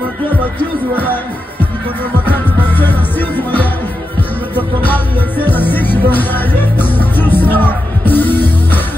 Mapema juzi walai Mikono matatu machela sizi mayai Nimetoka mali ya sena sisi dongali Tusa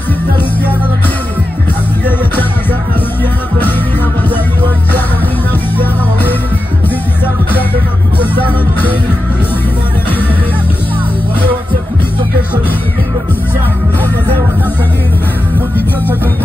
Sitarudiana lakini Akija ya chana sana rudiana kwa nini? Na mazaliwa jana Mimi na vijana wawili Zidi sana kando na kubwa sana nyumbani Usimane kuna nini Wale wote kujitokesha mimi mingo kichana Wazee wanasa nini? Kujitocha kwenye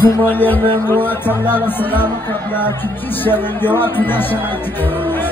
Tumani ameamua talala salama kabla hakikisha wengi watu nationality.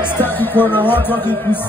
Sitaki kuona watu wakikusi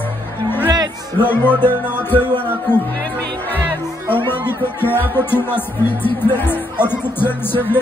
role model na watoi wanaku Eminence. Peke yako tuna split plate au tukutrendisha vile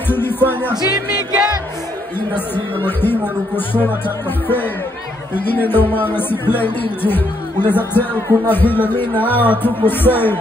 Jimmy Gates. industry na madhima ukoshona taka fame pengine ndo maana si blending tu unaweza tell kuna vile mi na hawa tuko same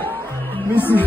misi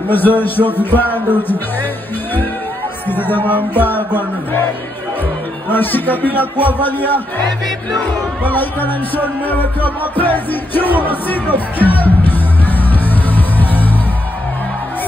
umezoeshwa vibando tu sikiza jamaa mbaya bwana nashika bila kuwavalia. Malaika na nishoni nimeweka mapenzi juu na single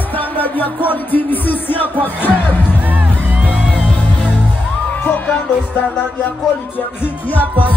standard ya quality ni sisi hapa Kev. foka standard ya quality ya mziki hapa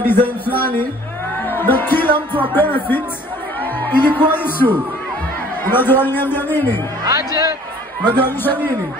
design fulani na kila mtu wa benefit ilikuwa issue. Unajua waliniambia nini? Aje. Unajua nini?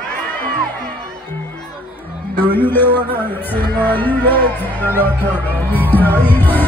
Ndo yule wanayosema yule jina lake wanamwita hivi.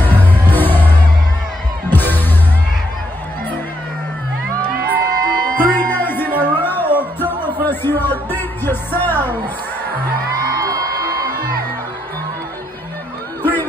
Three days in a row, Oktoberfest, you outdid yourselves.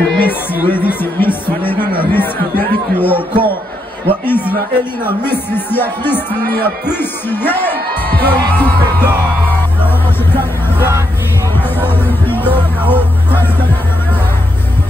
Wezi si misi, ulevi na riski, dedi kuokoa wa Israeli na Misri, si at least ni appreciate. To the God. Naona shetani ndani, naona ulilo na Christ ananiambia.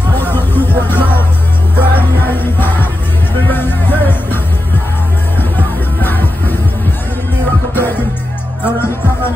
Moto kubwa jao, ubani hali, nimemteka. Watu wanatafuta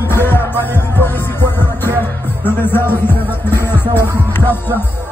naweza wapea, lakini sitaki sasi wapei. Watala Isi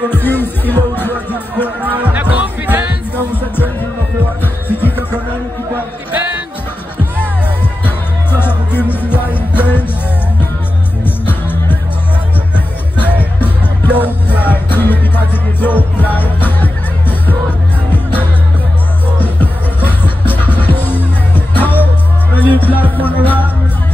confused, ile ujuaji mkoa nayo. Na confidence. Kama usachange unapewa,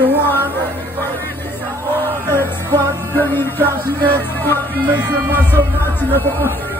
Kali sister one. Expert, bringing cash in my so much in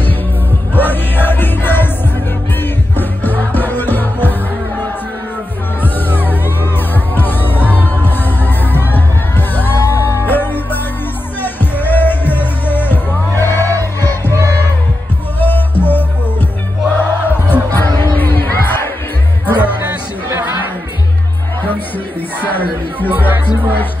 necessary. If you got too much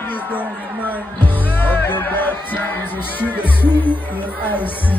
please don't remind me of the bad times icy.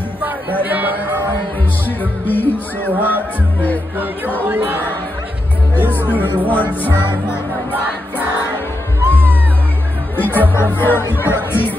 That in my it shouldn't be so hard to let go. Just do one time. Itakuwa vile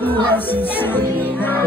nachagua sisemi na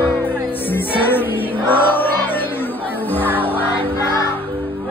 sisemi no, baby uko sawa na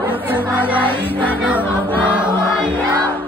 wote malaika na mabawa yao,